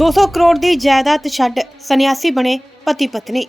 200 ਕਰੋੜ ਦੀ ਜਾਇਦਾਦ ਛੱਡ ਸੰਨਿਆਸੀ ਬਣੇ ਪਤੀ ਪਤਨੀ।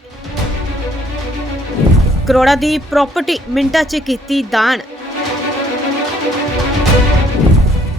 ਕਰੋੜਾਂ ਦੀ ਪ੍ਰਾਪਰਟੀ ਮਿੰਟਾਂ 'ਚ ਕੀਤੀ ਦਾਨ।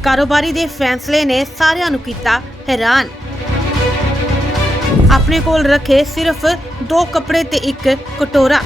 ਕਾਰੋਬਾਰੀ ਦੇ ਫੈਸਲੇ ਨੇ ਸਾਰਿਆਂ ਨੂੰ ਕੀਤਾ ਹੈਰਾਨ। ਆਪਣੇ ਕੋਲ ਰੱਖੇ ਸਿਰਫ ਦੋ ਕੱਪੜੇ ਤੇ ਇੱਕ ਕਟੋਰਾ।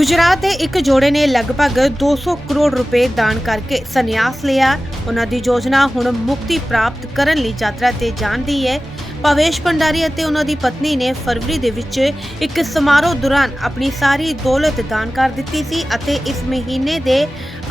ਗੁਜਰਾਤ ਦੇ ਇੱਕ ਜੋੜੇ ਨੇ ਲਗਭਗ 200 ਕਰੋੜ ਰੁਪਏ ਦਾਨ ਕਰਕੇ ਸੰਨਿਆਸ ਲਿਆ। ਉਹਨਾਂ ਦੀ ਯੋਜਨਾ ਹੁਣ ਮੁਕਤੀ ਪ੍ਰਾਪਤ ਕਰਨ ਲਈ ਯਾਤਰਾ ਤੇ ਜਾਣ ਦੀ ਹੈ। ਭਵੇਸ਼ ਭੰਡਾਰੀ ਅਤੇ ਉਹਨਾਂ ਦੀ ਪਤਨੀ ਨੇ ਫਰਵਰੀ ਦੇ ਵਿੱਚ ਇੱਕ ਸਮਾਰੋਹ ਦੌਰਾਨ ਆਪਣੀ ਸਾਰੀ ਦੌਲਤ ਦਾਨ ਕਰ ਦਿੱਤੀ ਸੀ ਅਤੇ ਇਸ ਮਹੀਨੇ ਦੇ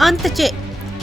ਅੰਤ 'ਚ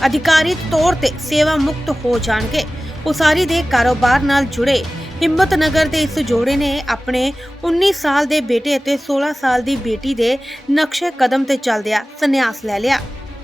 ਅਧਿਕਾਰਿਤ ਤੌਰ ਤੇ ਸੇਵਾ ਮੁਕਤ ਹੋ ਜਾਣਗੇ। ਉਸਾਰੀ ਦੇ ਕਾਰੋਬਾਰ ਨਾਲ ਜੁੜੇ ਹਿੰਮਤ ਨਗਰ ਦੇ ਇਸ ਜੋੜੇ ਨੇ ਆਪਣੇ 19 ਸਾਲ ਦੇ ਬੇਟੇ ਅਤੇ 16 ਸਾਲ ਦੀ ਬੇਟੀ ਦੇ ਨਕਸ਼ੇ ਕਦਮ ਤੇ ਚੱਲਦਿਆਂ ਸੰਨਿਆਸ ਲੈ ਲਿਆ।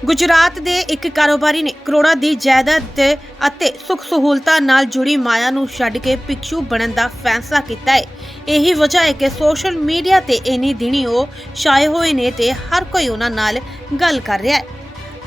ਗੁਜਰਾਤ ਦੇ ਇੱਕ ਕਾਰੋਬਾਰੀ ਨੇ ਕਰੋੜਾਂ ਦੀ ਜਾਇਦਾਦ ਅਤੇ ਸੁੱਖ ਸਹੂਲਤਾਂ ਨਾਲ ਜੁੜੀ ਮਾਇਆ ਨੂੰ ਛੱਡ ਕੇ ਭਿਕਸ਼ੂ ਬਣਨ ਦਾ ਫੈਸਲਾ ਕੀਤਾ ਹੈ। ਇਹੀ ਵਜ੍ਹਾ ਹੈ ਕਿ ਸੋਸ਼ਲ ਮੀਡੀਆ ਤੇ ਇਨੀ ਦਿਨੀ ਉਹ ਛਾਏ ਹੋਏ ਨੇ ਤੇ ਹਰ ਕੋਈ ਉਹਨਾਂ ਨਾਲ ਗੱਲ ਕਰ ਰਿਹਾ ਹੈ।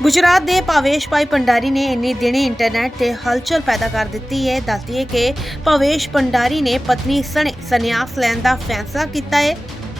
ਗੁਜਰਾਤ ਦੇ ਭਾਵੇਸ਼ ਭਾਈ ਭੰਡਾਰੀ ਨੇ ਇੰਨੀ ਦਿਨੀ ਇੰਟਰਨੈਟ ਤੇ ਹਲਚਲ ਪੈਦਾ ਕਰ ਦਿੱਤੀ ਹੈ। ਦੱਸਦੀ ਹੈ ਕਿ ਭਾਵੇਸ਼ ਭੰਡਾਰੀ ਨੇ ਪਤਨੀ ਸਣੇ, ਸੰਨਿਆਸ ਲੈਣ ਦਾ ਫੈਸਲਾ ਕੀਤਾ ਹੈ।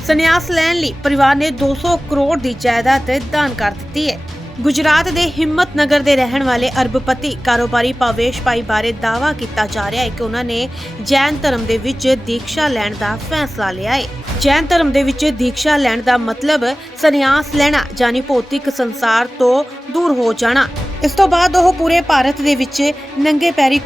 ਸੰਨਿਆਸ ਲੈਣ ਲਈ ਪਰਿਵਾਰ ਨੇ 200 ਕਰੋੜ ਦੀ ਜਾਇਦਾਦ ਦਾਨ ਕਰ ਦਿੱਤੀ ਹੈ। ਗੁਜਰਾਤ ਦੇ ਹਿੰਮਤ ਨਗਰ ਦੇ ਰਹਿਣ ਵਾਲੇ ਅਰਬਪਤੀ ਕਾਰੋਬਾਰੀ ਭਾਵੇਸ਼ ਭਾਈ ਬਾਰੇ ਦਾਅਵਾ ਕੀਤਾ ਜਾ ਰਿਹਾ ਹੈ ਕਿ ਉਹਨਾਂ ਨੇ ਜੈਨ ਧਰਮ ਦੇ ਵਿੱਚ ਦੀਕਸ਼ਾ ਲੈਣ ਦਾ ਫੈਸਲਾ ਲਿਆ ਹੈ। ਜੈਨ ਧਰਮ ਦੇ ਵਿੱਚ ਦੀਕਸ਼ਾ ਲੈਣ ਦਾ ਮਤਲਬ ਸੰਨਿਆਸ ਲੈਣਾ, ਯਾਨੀ ਭੌਤਿਕ ਸੰਸਾਰ ਤੋਂ ਦੂਰ ਹੋ ਜਾਣਾ। ਇਸ ਤੋਂ ਬਾਅਦ ਉਹ ਪੂਰੇ ਭਾਰਤ ਦੇ ਵਿੱਚ ਨੰਗੇ ਪੈਰੀ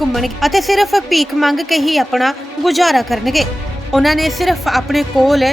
ਘੁੰਮਣਗੇ ਅਤੇ ਸਿਰਫ ਭੀਖ ਮੰਗ ਕੇ ਹੀ ਆਪਣਾ ਗੁਜ਼ਾਰਾ ਕਰਨਗੇ। ਉਹਨਾਂ ਨੇ ਸਿਰਫ ਆਪਣੇ ਕੋਲ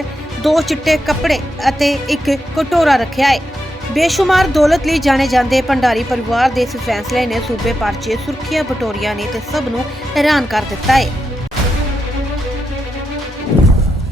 ਦੋ ਚਿੱਟੇ ਕੱਪੜੇ ਅਤੇ ਇੱਕ ਕਟੋਰਾ ਰੱਖਿਆ ਹੈ। ਬੇਸ਼ੁਮਾਰ ਦੌਲਤ ਲਈ ਜਾਣੇ ਜਾਂਦੇ ਭੰਡਾਰੀ ਪਰਿਵਾਰ ਦੇ ਇਸ ਫੈਸਲੇ ਨੇ ਸੂਬੇ ਭਰ 'ਚ ਸੁਰਖੀਆਂ ਬਟੋਰੀਆਂ ਨੇ ਤੇ ਸਭ ਨੂੰ ਹੈਰਾਨ ਕਰ ਦਿੱਤਾ ਹੈ।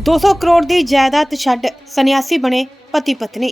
200 ਕਰੋੜ ਦੀ ਜਾਇਦਾਦ ਛੱਡ ਸੰਨਿਆਸੀ ਬਣੇ ਪਤੀ ਪਤਨੀ।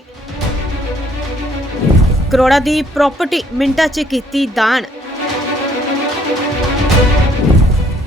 ਕਰੋੜਾਂ ਦੀ ਪ੍ਰਾਪਰਟੀ ਮਿੰਟਾਂ 'ਚ ਕੀਤੀ ਦਾਨ।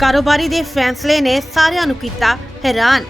ਕਾਰੋਬਾਰੀ ਦੇ ਫੈਸਲੇ ਨੇ ਸਾਰਿਆਂ ਨੂੰ ਕੀਤਾ ਹੈਰਾਨ।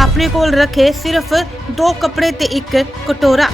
ਆਪਣੇ ਕੋਲ ਰੱਖੇ ਸਿਰਫ ਦੋ ਕੱਪੜੇ ਤੇ ਇੱਕ ਕਟੋਰਾ।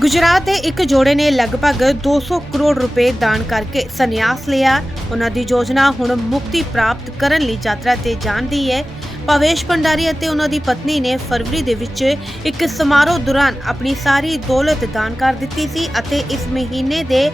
ਗੁਜਰਾਤ ਦੇ ਇੱਕ ਜੋੜੇ ਨੇ ਲਗਭਗ 200 ਕਰੋੜ ਰੁਪਏ ਦਾਨ ਕਰਕੇ ਸੰਨਿਆਸ ਲਿਆ। ਉਹਨਾਂ ਦੀ ਯੋਜਨਾ ਹੁਣ ਮੁਕਤੀ ਪ੍ਰਾਪਤ ਕਰਨ ਲਈ ਯਾਤਰਾ ਤੇ ਜਾਣ ਦੀ ਹੈ। ਭਵੇਸ਼ ਭੰਡਾਰੀ ਅਤੇ ਉਹਨਾਂ ਦੀ ਪਤਨੀ ਨੇ ਫਰਵਰੀ ਦੇ ਵਿੱਚ ਇੱਕ ਸਮਾਰੋਹ ਦੌਰਾਨ ਆਪਣੀ ਸਾਰੀ ਦੌਲਤ ਦਾਨ ਕਰ ਦਿੱਤੀ ਸੀ ਅਤੇ ਇਸ ਮਹੀਨੇ ਦੇ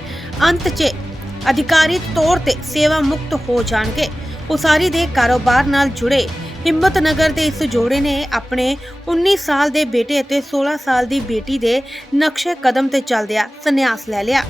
ਅੰਤ 'ਚ ਅਧਿਕਾਰਿਤ ਤੌਰ ਤੇ ਸੇਵਾ ਮੁਕਤ ਹੋ ਜਾਣਗੇ। ਉਸਾਰੀ ਦੇ ਕਾਰੋਬਾਰ ਨਾਲ ਜੁੜੇ ਹਿੰਮਤ ਨਗਰ ਦੇ ਇਸ ਜੋੜੇ ਨੇ ਆਪਣੇ 19 ਸਾਲ ਦੇ ਬੇਟੇ ਅਤੇ 16 ਸਾਲ ਦੀ ਬੇਟੀ ਦੇ ਨਕਸ਼ੇ ਕਦਮ ਤੇ ਚੱਲਦਿਆਂ ਸੰਨਿਆਸ ਲੈ ਲਿਆ।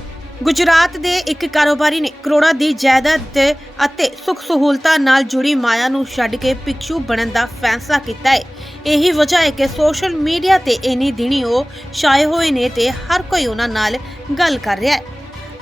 ਗੁਜਰਾਤ ਦੇ ਇੱਕ ਕਾਰੋਬਾਰੀ ਨੇ ਕਰੋੜਾਂ ਦੀ ਜਾਇਦਾਦ ਅਤੇ ਸੁੱਖ ਸਹੂਲਤਾਂ ਨਾਲ ਜੁੜੀ ਮਾਇਆ ਨੂੰ ਛੱਡ ਕੇ ਭਿਕਸ਼ੂ ਬਣਨ ਦਾ ਫੈਸਲਾ ਕੀਤਾ ਹੈ। ਇਹੀ ਵਜ੍ਹਾ ਹੈ ਕਿ ਸੋਸ਼ਲ ਮੀਡੀਆ ਤੇ ਇਨੀ ਦਿਨੀ ਉਹ ਛਾਏ ਹੋਏ ਨੇ ਤੇ ਹਰ ਕੋਈ ਉਹਨਾਂ ਨਾਲ ਗੱਲ ਕਰ ਰਿਹਾ ਹੈ।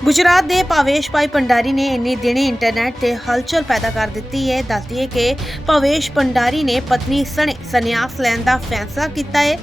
ਗੁਜਰਾਤ ਦੇ ਭਾਵੇਸ਼ ਭਾਈ ਭੰਡਾਰੀ ਨੇ ਇੰਨੇ ਦਿਨੇ ਇੰਟਰਨੈਟ ਤੇ ਹਲਚਲ ਪੈਦਾ ਕਰ ਦਿੱਤੀ ਹੈ। ਦੱਸਦੀ ਹੈ ਕਿ ਭਾਵੇਸ਼ ਭੰਡਾਰੀ ਨੇ ਪਤਨੀ ਸਣੇ ਸੰਨਿਆਸ ਲੈਣ ਦਾ ਫੈਸਲਾ ਕੀਤਾ ਹੈ।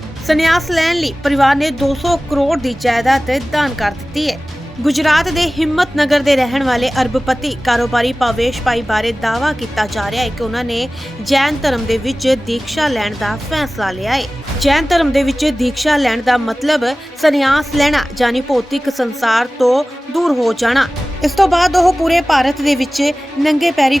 ਸੰਨਿਆਸ ਲੈਣ ਲਈ ਪਰਿਵਾਰ ਨੇ 200 ਕਰੋੜ ਦੀ ਜਾਇਦਾਦ ਦਾਨ ਕਰ ਦਿੱਤੀ ਹੈ। ਗੁਜਰਾਤ ਦੇ ਹਿੰਮਤ ਨਗਰ ਦੇ ਰਹਿਣ ਵਾਲੇ ਅਰਬਪਤੀ ਕਾਰੋਬਾਰੀ ਭਾਵੇਸ਼ ਭਾਈ ਬਾਰੇ ਦਾਅਵਾ ਕੀਤਾ ਜਾ ਰਿਹਾ ਹੈ ਕਿ ਉਹਨਾਂ ਨੇ ਜੈਨ ਧਰਮ ਦੇ ਵਿੱਚ ਦੀਕਸ਼ਾ ਲੈਣ ਦਾ ਫੈਸਲਾ ਲਿਆ ਹੈ। ਜੈਨ ਧਰਮ ਦੇ ਵਿੱਚ ਦੀਕਸ਼ਾ ਲੈਣ ਦਾ ਮਤਲਬ ਸੰਨਿਆਸ ਲੈਣਾ ਯਾਨੀ ਭੌਤਿਕ ਸੰਸਾਰ ਤੋਂ ਦੂਰ ਹੋ ਜਾਣਾ। ਇਸ ਤੋਂ ਬਾਅਦ ਉਹ ਪੂਰੇ ਭਾਰਤ ਦੇ ਵਿੱਚ ਨੰਗੇ ਪੈਰੀ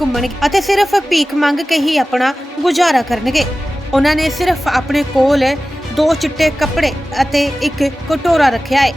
ਘੁੰਮਣਗੇ ਅਤੇ ਸਿਰਫ ਭੀਖ ਮੰਗ ਕੇ ਹੀ ਆਪਣਾ ਗੁਜ਼ਾਰਾ ਕਰਨਗੇ। ਉਹਨਾਂ ਨੇ ਸਿਰਫ ਆਪਣੇ ਕੋਲ ਦੋ ਚਿੱਟੇ ਕੱਪੜੇ ਅਤੇ ਇੱਕ ਕਟੋਰਾ ਰੱਖਿਆ ਹੈ।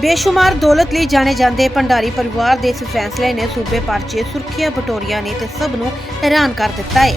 ਬੇਸ਼ੁਮਾਰ ਦੌਲਤ ਲਈ ਜਾਣੇ ਜਾਂਦੇ ਭੰਡਾਰੀ ਪਰਿਵਾਰ ਦੇ ਇਸ ਫੈਸਲੇ ਨੇ ਸੂਬੇ ਭਰ 'ਚ ਸੁਰਖੀਆਂ ਬਟੋਰੀਆਂ ਨੇ ਤੇ ਸਭ ਨੂੰ ਹੈਰਾਨ ਕਰ ਦਿੱਤਾ ਹੈ।